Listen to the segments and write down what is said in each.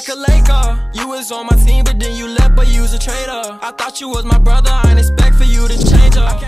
like a Laker. You was on my team, but then you left, but you was a traitor. I thought you was my brother, I ain't expect for you to change up.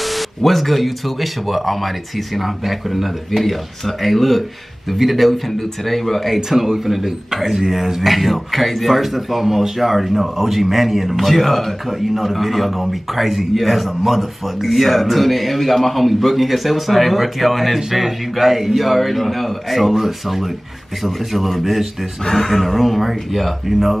What's good, YouTube? It's your boy Almighty TC, and I'm back with another video. So, hey, look, the video that we finna do today, bro. Hey, tell them what we finna do. Crazy ass video. Crazy ass First and foremost, y'all already know OG Manny in the motherfucking Yeah. cut. You know the video Uh-huh. gonna be crazy Yeah. as a motherfucker. Yeah, So, tune in. And we got my homie Brooke in here. Say what's up, Hey, Brooke? Brookie on Hey, this sure. bitch, you got Hey, it. you already know. Hey, So look, so look, it's a it's a little bitch that's in the room, right? Yeah. You know,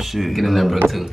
shit. get in there, uh, Brooke, too.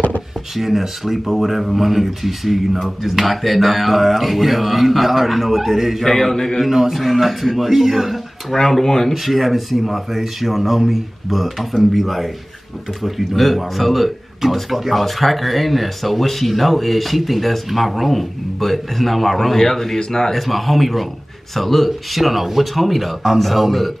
She in there sleep or whatever, my nigga TC, you know. Just knock that knock down. her out or whatever. Yeah. You, y'all already know what that is. Y'all, KO, nigga. You know what I'm saying? Not too much, Round one. she haven't seen my face. She don't know me, but I'm finna be like, what the fuck you doing in my Look, room? so look, I Get was, the fuck I out. was cracker in there. So what she know is she think that's my room, but that's not my In room. reality, it's not. That's my homie room. So look, she don't know which homie though. I'm the so homie. look,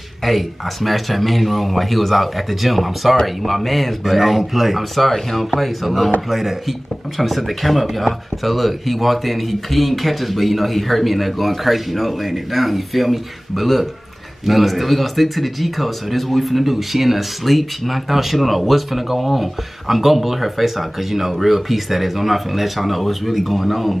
hey, I smashed her man room while he was out at the gym. I'm sorry, you my man's, but And I hey, don't play. I'm sorry, he don't play. So And I look, don't play that. He, I'm trying to set the camera up, y'all. So look, he walked in, he, he didn't catch us, but you know he hurt me and they're going crazy, you know, laying it down. You feel me? But look. We gonna, of st- that. we gonna stick to the G code, so this is what we finna do. She in her sleep, she knocked out, she don't know what's finna go on. I'm gonna blow her face out, cause you know, real peace that is. I'm not finna let y'all know what's really going on,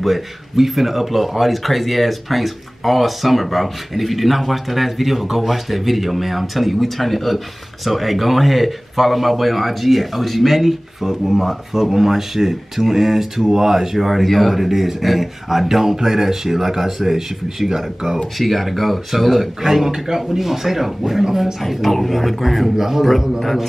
but we finna upload all these crazy ass pranks all summer, bro. And if you did not watch that last video, go watch that video, man. I'm telling you, we turn it up. So hey, go ahead, follow my boy on IG at OG Manny. Fuck with my fuck with my shit. Two N's, two Y's. You already Yeah. know what it is. And I don't play that shit. Like I said, she she gotta go. She gotta go. So gotta look, how you gonna kick out? What are you gonna say though? What are you gonna say? I'm gonna be like, I'm gonna be like, hold on, hold on, hold on, hold on.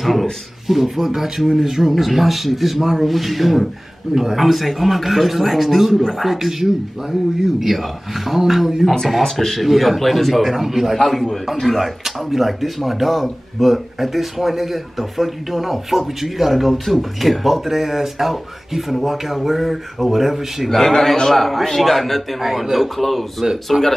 Thomas. Who the fuck got you in this room? This is my shit. This is my room. What you doing? I'm be like, I'm gonna say, oh my gosh, first and relax, dude, Who the fuck relax. is you? Like, who are you? Yeah. I don't know you. On some Oscar shit. We Yeah. gonna play this I'm hoe. be, and I'm be like, Hollywood. I'm be like, I'm be like, this my dog. But at this point, nigga, the fuck you doing? I don't fuck with you. You gotta go too. Kick Yeah. both of their ass out. He finna walk out with her or whatever shit. Nah, Ain't got I ain't no gonna lie, She ain't got nothing Hey, on, look, no clothes. look. so we gotta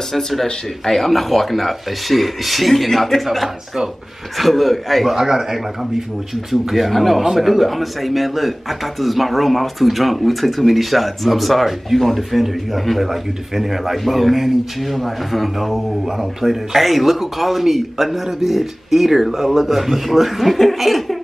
censor that shit. Hey, I'm not walking out that shit. She getting out this house myself. So look, hey. But I gotta act like I'm beefing with you too. 'cause yeah, you I know. I'm gonna do it. I'm gonna say, man, look, I thought this was my room. I was too drunk. We took too many shots. I'm sorry. You gonna defend her. You gotta play like you defending her. Like, bro, Yeah. man, he chill. Like, Uh-huh. no, I don't play that shit. Hey, look who calling me. Another bitch. Eater. Look, look, look, look. look. hey,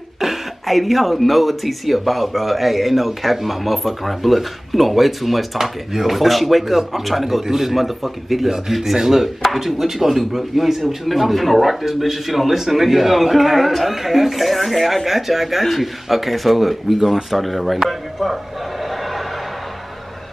hey, these hoes know what TC about, bro. Hey, ain't no capping my motherfucking around. But look, I'm doing way too much talking. Yeah, Before without- she wake up, I'm trying to go get do this this shit. motherfucking video. Let's this Say, shit. look, what you what you gonna do, bro? You ain't say what you Nigga, gonna I'm do. finna rock this bitch if she don't listen. Nigga, Yeah, okay, gonna okay, okay, okay, I got you, I got you. Okay, so look, we going start it right now.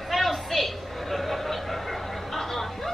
Pound six. Uh-uh. No,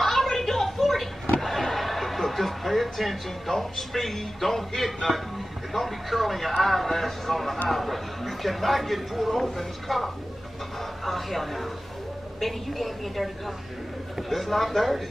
I'm already doing 40. Look, just pay attention. Don't speed. Don't hit nothing. And don't be curling your eyelashes on the highway. You cannot get pulled over in this car. Oh, hell no. Benny, you gave me a dirty car. It's not dirty.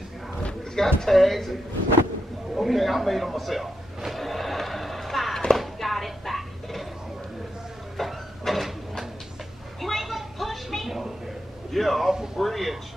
It's got tags. Okay, I made them myself. Fine. Got it back. You ain't gonna push me? Yeah, off a bridge.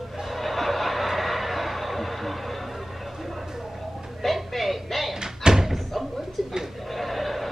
Baby, damn. I have someone to do.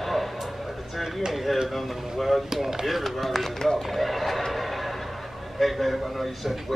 Oh, I can tell you ain't had nothing in a while. You want everybody to know. Hey, babe, I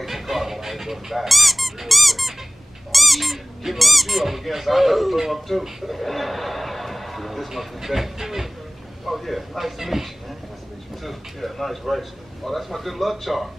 Dan. Oh, yeah, nice to meet you. Nice to meet you too. Yeah, nice bracelet. Oh, that's my good luck charm.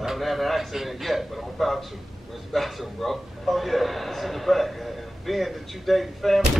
I haven't had an accident yet, but I'm about to. Where's the bathroom, bro? Oh, yeah, it's in the back. And being that you dating family,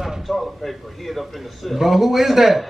a toilet paper up in the ceiling. Bro, who is that?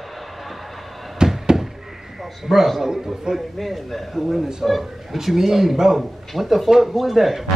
Bro. what the fuck you mean now? Who in this hole? What you mean, bro? What the fuck? Who is that?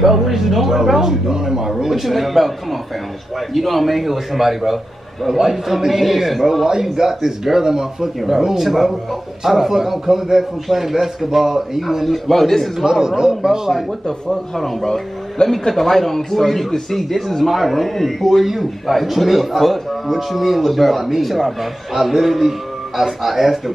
Bro, what is you doing, Bro, bro? what you doing in my room? What you mean, bro? Come on, fam. You know I'm in here with somebody, bro. Bro, Why why you you coming coming in this, here? bro? Why you got this girl in my fucking Bro, room, chill bro? bro. How the fuck bro. I'm coming back from playing basketball and you in here? Bro, this is my cuddled room, bro. Like, what the fuck? Hold on, bro. Let me cut the light on so you you? can see. This is my room. Who are you? Like, what what you mean? the I, fuck? what you mean? What do Bro, I mean? Chill out, bro. I literally, I, I asked the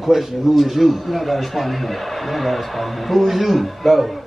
question, who is you? You don't gotta respond to him. You don't gotta respond to him. Who is you? Bro,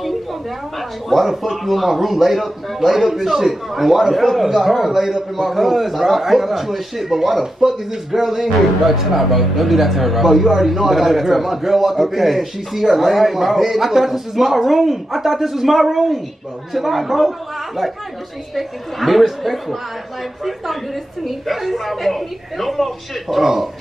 Why can you calm down? Like, Why the fuck you in my room laid up, laid up and shit? And why the fuck you got her laid up in my room? Like bro, I I ain't fuck with you and shit, but why the fuck is this girl in here? Bro, chill out, bro. Don't do that to her, bro. Bro, you already know I got a girl. her. My girl walked up in Okay. here and she see her laying right, in my bro. bed. I thought this was my room. I thought this was my room. Bro, Chill out, bro. don't know Like, kind of disrespecting. 'cause Be I don't do respectful. Like, please don't do this to me. That's Please what I make me want. feel. No more shit. Hold on,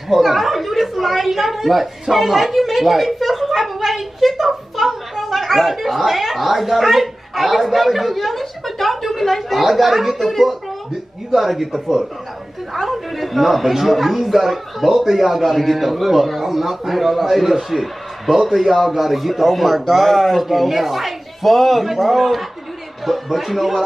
hold I on. don't do this a lot, you know that? Like, time and out. like you making Like- me feel some type of way. Get the fuck, bro. Like I Like, understand. I- I gotta I, get- I, I respect gotta your get- yelling shit, but don't do me like this. I gotta don't get the do this, fuck. bro. You gotta get the fuck. No, cause I don't do this, bro. No, but you, got you got so it. Both of y'all gotta get the look, fuck. bro. I'm not I ain't gonna finna lie, play look. this shit. Both of y'all gotta get the Oh fuck. my right gosh, fucking bro. It's now. like, Fuck, but you bro. don't have to do this. But- but Like, you know you what?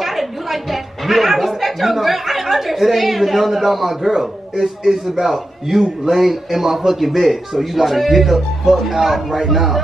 gotta do like that. You I, don't I gotta- respect you your know- girl. I understand It ain't even that, nothing though. about my girl. It's it's about you laying in my fucking bed. So you gotta get the fuck out right now.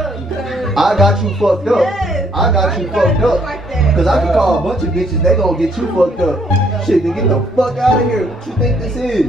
I got you fucked up. Yes. I got you Why you fucked do up. like? Cause I can call a bunch of bitches, they gonna get you fucked up. Shit, to get the fuck out of here. What you think this is?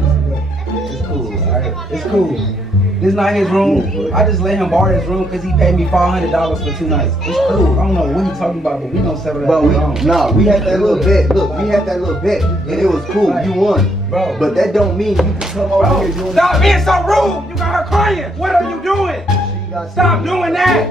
It's cool, alright? It's cool. This is not his room. I just let him borrow his room because he paid me five hundred dollars for two nights. It's cool. I don't know what he's talking about, but we gonna settle that But we, down. nah, we had that little bet. Look, we had that little bet, and it was cool. You won. Bro. But that don't mean you can come over here doing Stop being so rude! You got her crying! What are you doing? She got Stop doing that!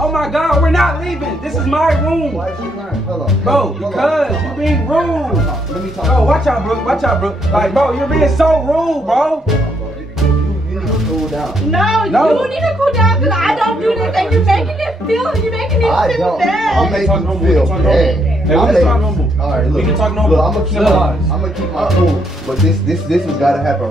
Oh my god, we're not leaving! This is my room! Why is she crying? Hold on. Bro, because you being rude! Let me talk. Bro, watch out, bro. Watch out, bro. Like, bro, you're being so rude, bro. You, you need to cool down. No, No. you need to cool down because I don't do this and you're making it feel, you're making it I feel don't. bad. I'm making talk you normal, feel bad. Normal. Hey, we I'm can making- talk normal. All right, look. We can talk normal. Look, I'm gonna keep Civilized. my, I'm gonna keep my cool. But this, this, this has got to happen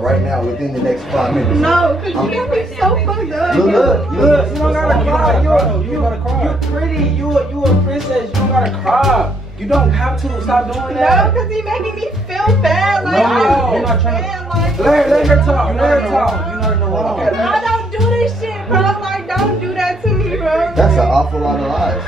right now within the next five minutes. No, because you got me so fucked up. Look, look, Look, you don't gotta cry. You're, You you, don't gotta cry. you're pretty. You, a- you a princess. You don't gotta cry. You don't have to. Stop doing that. No, because he making me feel bad. Like, No, I you're not trying to- understand, Like, Let, let her talk. You're Let her talk. You're not wrong. Okay, let I don't do this shit, bro. Like, don't do that to me, bro. That's an awful lot of lies.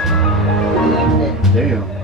Damn.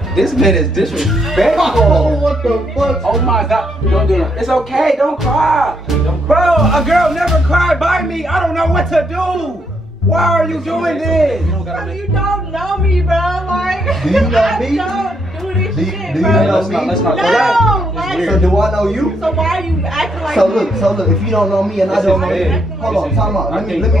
This man is disrespectful. Oh, what the fuck? Oh my god. Don't do that. It's okay. Don't cry. Bro, a girl never cried by me. I don't know what to do. Why are you doing this? Because you don't know me, bro. Like, Do you know I me? don't do this Do you- shit, do you bro. know Let's not, let's not. No, It's So do I know you? so why are you acting like So look, so look, if you don't know me and I don't know you, hold on, time out. Let me let me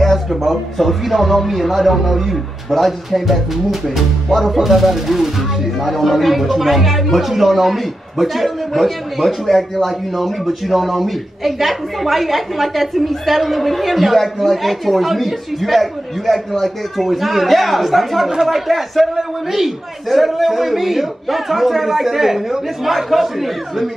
ask her, bro. So if you don't know me and I don't know you, but I just came back from hooping, why the fuck I gotta deal with this shit? And I don't know you, but you know, but you don't know me. But you, but, but you acting like you know me, but you don't know me. Exactly. So why are you acting like that to me? Settling with him. You acting like that towards me. You act, you acting like that towards me. Nah. And I Yeah, stop talking to her like that. Settle it with me. Settle- Settle it with me. Don't talk to her like that. This my company. Let me,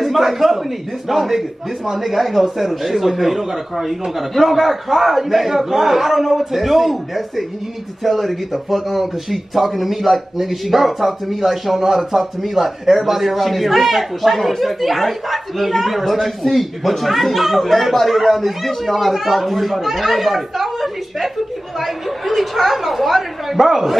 let This me my company. This my nigga. This my nigga. I ain't gonna settle shit It's with okay. him. You don't gotta cry. You don't gotta. You don't gotta cry. You make That her is cry. good. I don't know what to That's do. It. That's it. You, you need to tell her to get the fuck on because she talking to me like nigga. She gotta talk to me like she don't know how to talk to me like everybody Listen, around she this being bitch. respectful. She But being did you see respectful, how right? talk to me Look, you now? being But you respectful. see, You but you I see, know, but everybody around this bitch know how to talk to me. Don't worry. Like, I have so much respect for people. Like, you really trying my waters right Bro, now.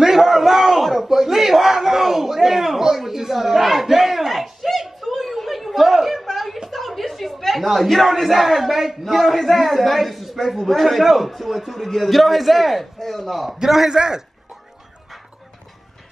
leave her alone. What the fuck you- Leave her alone. what the Damn. fuck you gotta God damn. That shit to you when you Fuck. walk bro. You so disrespectful. Nah, you- Get on his nah, ass, babe. nah, Get on his ass, sound babe. disrespectful, but her you ain't two and two together. Get on his ass. Hell no. Get on his ass.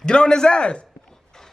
Get on his ass.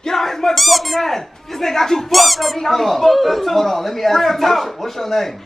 Get on his motherfucking ass. This nigga got you fucked up. He got me fucked up too. Hold on. Let me ask Real you. What's your, what's your name?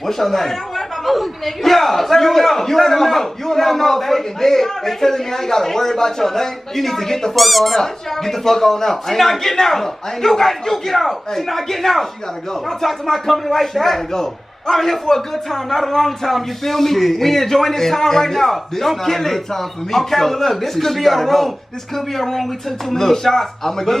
What's your name? Don't worry about my husband. nigga. You Yeah, let You, know. you Let and him my, know. you and Let my him know, motherfucking babe. dead and telling me I ain't gotta worry about your name. You need to get the fuck on out. Get the fuck on out. She ain't- not getting No, out. Ain't You got you get out. Hey, She not getting out. She gotta go. Don't talk to my company like She gotta that. go. I'm here for a good time, not a long time. You feel me? Shit, we and- enjoying this and- time and right this- now. this Don't kill it. time for me, Okay, so well look, this shit, could be our room. go. This could be our room. We took too many Look, shots. I'm gonna but give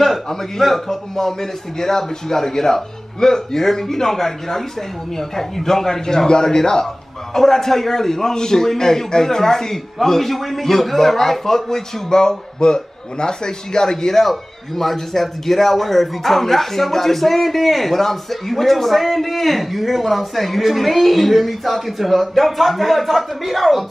look, you, I'm gonna give look, you a couple more minutes to get out, but you gotta get out. Look, You hear me? you don't gotta get out. You stay here with me, okay? You don't gotta get You out. You gotta get out. Oh, what I tell you earlier, long as you with me, hey, you hey, good, TC, right? As long as you with me, you good, right? I fuck with you, bro, but when I say she gotta get out, you might just have to get out with her if you tell I'm me not. that she So ain't what gotta you get- saying then? What I'm saying, you What hear you what saying I'm, then? You hear what I'm saying? You What hear you me? mean? You hear me talking to her? Don't talk to You hear her. me Talk to me though. I'm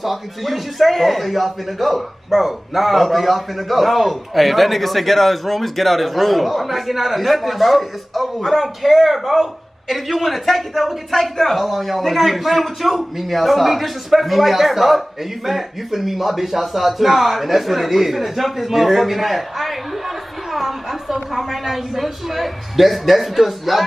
talking to What you. is you saying? Both of y'all finna go. Bro, nah, Both bro. of y'all finna go. No. Hey, if that nigga bro. said get out of his room, he's get out of his room. I'm not getting out of This nothing, bro. shit. It's over I don't care, bro. And if you want to take it though, we can take it though. How long y'all Nigga, wanna I ain't playing shit? with you. Meet me outside. Don't be disrespectful Meet me like that, bro. And you finna, you finna meet my bitch outside too. Nah, and that's we what it is. it we finna jump his You hear motherfucking me? ass. Alright, you wanna see how I'm, I'm so calm right now? You doing too much? That's that's because y'all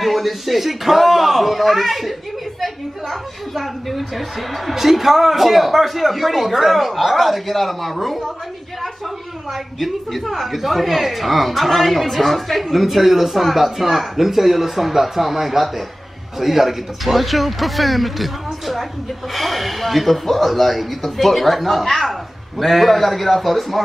doing this shit. She calm. Y'all doing all this Alright, shit. just give me a second, cause I'm something to do with your shit. She calm. She Hold a, bro, she a You pretty gonna tell girl. me I gotta get out of my room. So let me get out your room, like, Get, give me some get, time. get Go fuck ahead. out. Time, I'm not no even time. disrespecting Let me tell you a little something about time. Let me tell you a little something about time. I ain't got that. So you gotta get the fuck. Watch your profanity. I can get the fuck. Like, Get the fuck, like get the fuck get right the now. Fuck out. What, Man. what I gotta get out for? This is my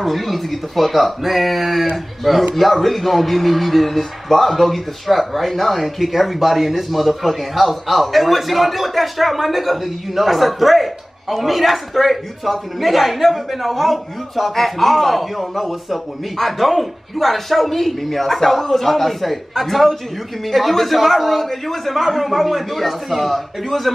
room. You need to get the fuck out. Man. You, y'all really gonna get me heated in this? But I'll go get the strap right now and kick everybody in this motherfucking house out. And right what you now. gonna do with that strap, my nigga? Nigga, you know That's what a I'm- threat. On me, that's a threat. You talking to me? Nigga, like- ain't never been no hoe. You, you talking to me all. like you don't know what's up with me. I don't. You gotta show me. Meet me outside. I outside. thought we was Like I homies. say, I you- told you. you can meet if you was in my outside. room, if you was in my room, I wouldn't do me this to you. If you was in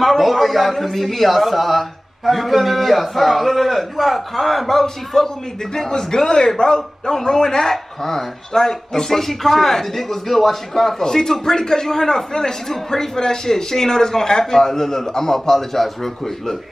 my room, I Both of would y'all not do can this meet to me you, bro. outside. Hold You on, can look, meet me look. Hold on, outside. look, look, look. You out crying, bro. She fuck with me. The dick was good, bro. Don't ruin that. Crying. Like, you The see fuck- she Shit, crying. if the dick was good. Why she crying for? She too pretty cause you hurt her feelings. She too pretty for that shit. She ain't know this gonna happen. All right, look, look, look. I'm gonna apologize real quick. Look,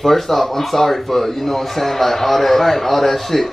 first off, I'm sorry for you know what I'm saying, like all that, Right. all that shit.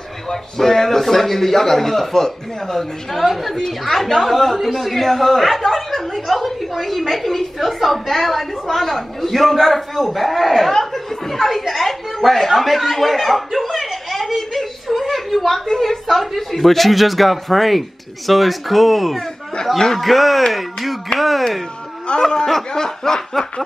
But, Man, look, but come on. secondly, y'all gotta Give me get a the hug. fuck. Give me a hug, man. No, cause he, I Give me a hug. don't do Give me a- shit. give me a hug. I don't even link up with people, and he making me feel so bad. Like this, is why I don't do. You don't gotta feel bad. No, cause you see how he's acting. Wait, like, I'm making not you wait. even I'm- doing anything to him. You walked in here so disrespectful. But you just got pranked, so it's cool. You good. You good. Oh my god.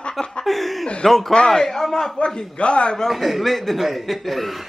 Don't Hey, cry. oh my fucking god, bro. We Hey, lit in hey, hey.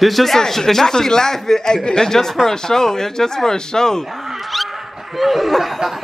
It's just a. Hey, sh- It's now just she a. laughing. Hey, It's just for a show. It's just for a show.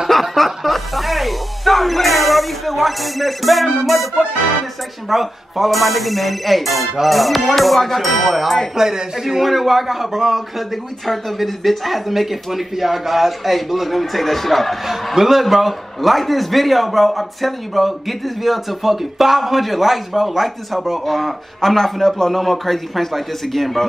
Hey, stop playing, bro. You still watching this mess? Spam the motherfucking comment section, bro. Follow my nigga Manny. Hey, Oh, God. if you wonder why I got this, boy. I don't hey, play that if shit. you wonder why I got her blonde, cause nigga, we turned up in this bitch. I had to make it funny for y'all guys. Hey, but look, let me take that shit off. But look, bro, like this video, bro. I'm telling you, bro, get this video to fucking 500 likes, bro. Like this hoe, bro. Uh, I'm not finna upload no more crazy pranks like this again, bro.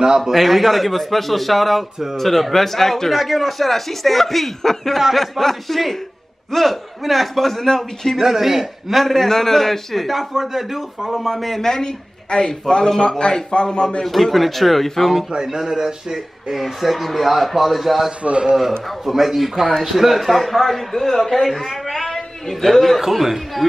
Nah, but Hey, we gotta look, give a special yeah, shout out to- to the best No, we're not actor. giving no shout out. She staying P. We're not exposing shit. Look, we're not exposing nothing. We keeping None it of P. None of that. None So of look, that shit. Without further ado, follow my man Manny. Hey, follow my boy. hey, follow my man with Brooke. your Keeping it trill, you I feel don't me? play none of that shit. And secondly, I apologize for uh for making you cry and shit Look, like stop that. crying. You good? Okay. Alright. You We good? cooling. We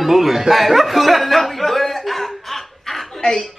booling. Hey, we cool and we good.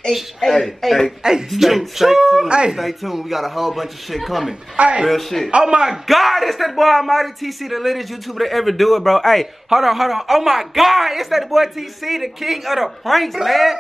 Hey, hey, hey, hey, hey, stay, stay tuned. Hey. Stay tuned. We got a whole bunch of shit coming. Hey. Real shit. Oh my God, it's that boy Almighty TC, the latest YouTuber to ever do it, bro. Hey, hold on, hold on. Oh my God, it's that boy TC, the king of the pranks, man.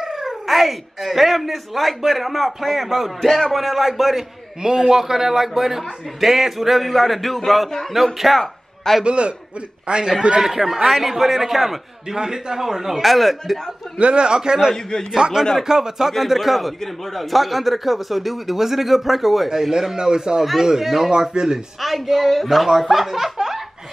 Hey, Hey. spam this like button. I'm not playing, bro. Oh Dab on that like button. Moonwalk on that like button. Dance, whatever you gotta do, bro. No count. Hey, but look, what I ain't gonna put you in the camera. I ain't even put in the camera. Did we hit that hoe or no? Hey, look, th- look, look, okay, No, look. you good. You Talk blurred under the cover. Talk under the getting blurred out. cover. You getting blurred out. Talk good. under the cover. So, do we, was it a good prank or what? Hey, let them know it's all good. No hard feelings. I guess. No hard feelings.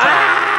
Ah!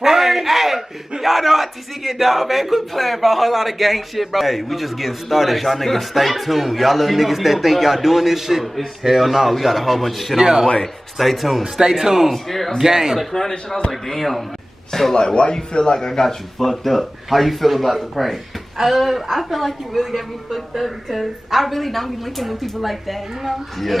Hey, hey, y'all know how TC get down, man. Quit playing, bro. Whole lot of gang shit, bro. Hey, we just getting started. Y'all niggas stay tuned. Y'all little niggas that think y'all doing this shit, hell no. We got a whole bunch of shit Yeah. on the way. Stay tuned. Stay tuned. Gang. Gang. crying and shit. I was like, damn. So like, why you feel like I got you fucked up? How you feel about the prank? Uh, I feel like you really got me fucked up because I really don't be linking with people like that, you know? Yeah.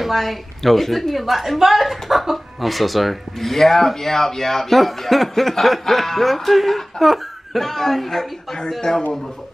And like, Oh, it shit. took me a lot. But I'm so sorry. Yeah, yeah, yeah, yeah, yeah. nah, you got me I heard fucked that one before.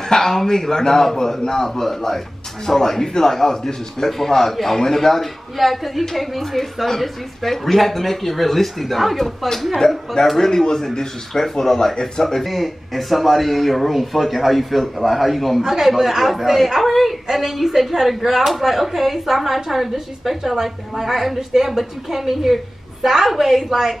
On me, like Nah, but nah, but like, so like, you feel like I was disrespectful how I- I went about it? Yeah, because you came in here so disrespectful. we have to make it realistic, though. I don't give a fuck. You have me That, fucked that really wasn't disrespectful though. Like, if some, if in, and somebody in your room fucking, how you feel? Like, how you gonna? Okay, but go I about said, it? alright. And then you said you had a girl. I was like, okay, so I'm not trying to disrespect y'all like that. Like, I understand, but you came in here sideways, like,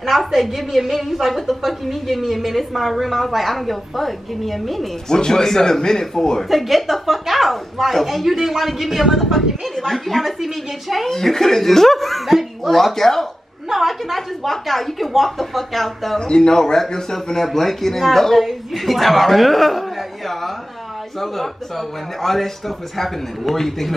and I said, give me a minute. He's like, what the fuck you mean, give me a minute? It's my room. I was like, I don't give a fuck. Give me a minute. What So you what's needed a minute for? To get the fuck out. Like, So- and you didn't want to give me a motherfucking minute. Like, you, You- want to see me get changed? You could have just Baby, walk out. No, I cannot just walk out. You can walk the fuck out, though. You know, wrap yourself in that blanket and Nah, go. babes, you He can talking walk about out. right? Yeah. Nah, So you walk look, so when out. all that stuff was happening, what were you thinking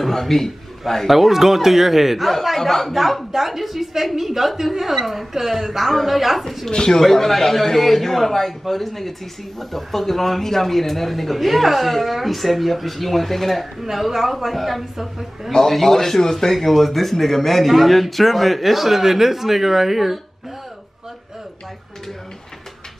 about me? Like, Like, what was going through your head? I was like, don't, don't, don't disrespect me. Go through him, cause I don't know y'all situation. She was But you like, were like in your head, you were like, bro, this nigga TC, what the fuck is on him? He got me in another nigga Yeah. shit. He set me up and shit. You weren't thinking that? No, I was like, you got me so fucked up. All, You all was- she was thinking was this nigga Manny. You're tripping. It should have been this nigga right here. Fucked up, fucked up, like for real.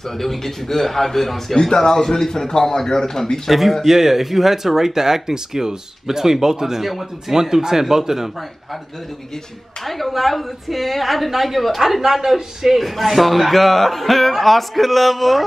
So did we get you good? How good on scale? You thought I was 10? really finna call my girl to come beat your If you, ass? yeah, yeah. If you had to rate the acting skills between Yeah. both of On scale them, one through ten, one through ten, both of them. prank? How good did we get you? I ain't gonna lie, I was a 10. I did not give a, I did not know shit. Like, Oh God, Oscar level.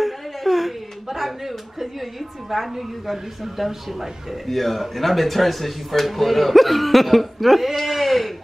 But I knew, cause you're a YouTuber, I knew you was gonna do some dumb shit like that. Yeah, and I've been turned since you first pulled up. Yeah. Hey,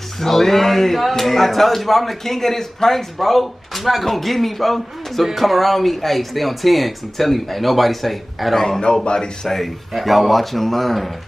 Slid. Damn. I told you, bro, I'm the king of these pranks, bro. You're not gonna get me, bro. So come around me, hey, stay on 10. Cause I'm telling you, ain't nobody safe at all. Ain't nobody safe. Y'all all. watch and learn.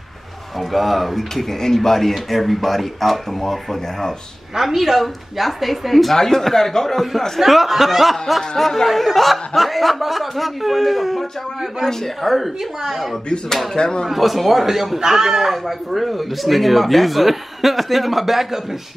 Oh God, we kicking anybody and everybody out the motherfucking house. Not me though. Y'all stay safe. Nah, you still gotta go though. You not safe. Damn, bro, stop hitting me for a nigga punch out ass. That shit hurt. He lying. Y'all abusive on camera. Pour some water on your fucking ass, like for real. You This nigga my back abuser. up. My back up and shit.